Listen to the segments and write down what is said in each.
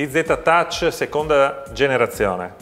TZ Touch seconda generazione.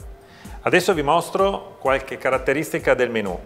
Adesso vi mostro qualche caratteristica del menu.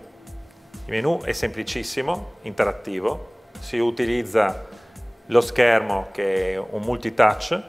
Il menu è semplicissimo, interattivo, si utilizza lo schermo che è un multitouch,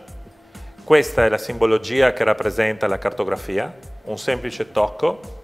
questa è la simbologia che rappresenta la cartografia, un semplice tocco.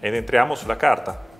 Ed entriamo sulla carta.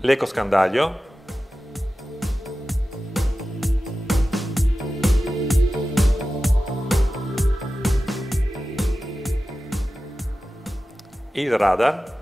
L'ecoscandaglio il radar,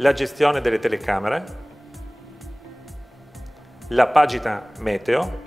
la gestione delle telecamere, la pagina meteo,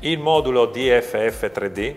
il modulo DFF3D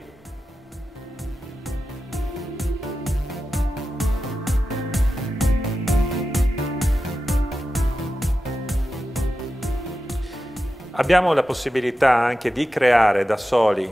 Abbiamo la possibilità anche di creare da soli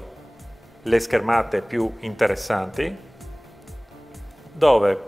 le schermate più interessanti, dove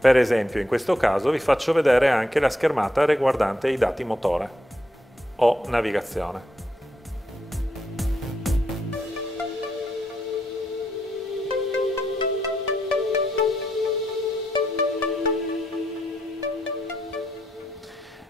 per esempio in questo caso vi faccio vedere anche la schermata riguardante i dati motore o navigazione.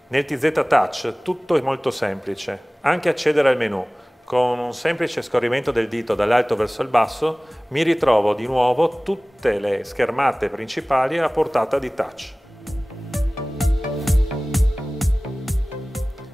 Nel TZ Touch tutto è molto semplice, anche accedere al menu. Con un semplice scorrimento del dito dall'alto verso il basso mi ritrovo di nuovo tutte le schermate principali a portata di touch.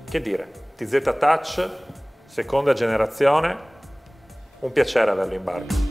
Che dire, TZ Touch, seconda generazione, un piacere averlo in barca.